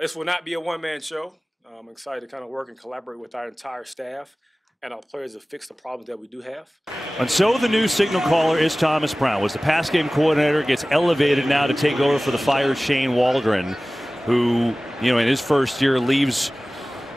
This will not be a one man show. I'm excited to kind of work and collaborate with our entire staff and our players to fix the problems that we do have. And so the new signal caller is Thomas Brown. Was the pass game coordinator gets elevated now to take over for the fired Shane Waldron, who you know in his first year leaves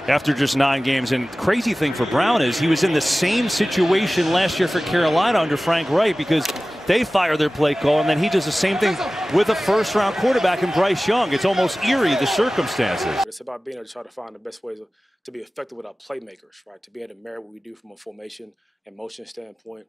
after just nine games. And crazy thing for Brown is he was in the same situation last year for Carolina under Frank Reich because they fire their play call, and then he does the same thing with a first round quarterback in Bryce Young. It's almost eerie, the circumstances. It's about being able to try to find the best ways to be effective with our playmakers, right? To be able to marry what we do from a formation and motion standpoint.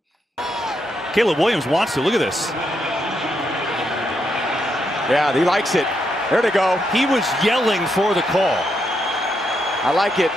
Caleb Williams wants to. Look at this. Yeah, he likes it. There they go. He was yelling for the call. I like it.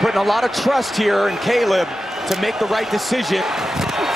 Putting a lot of trust here in Caleb to make the right decision.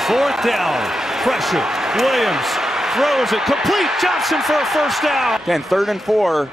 Fourth down, pressure. Williams throws it complete. Johnson for a first down. Again, third and four.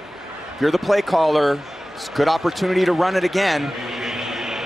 If you're the play caller, it's a good opportunity to run it again.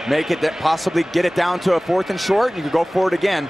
Make it that possibly get it down to a fourth and short, and you can go for it again.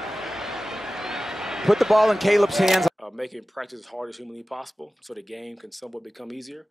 Put the ball in Caleb's hands. Uh, making practice as hard as humanly possible so the game can somewhat become easier.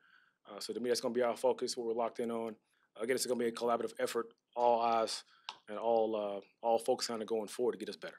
Uh, so to me, that's going to be our focus, what we're locked in on. Again, it's going to be a collaborative effort, all eyes and all uh, all focus on it going forward to get us better.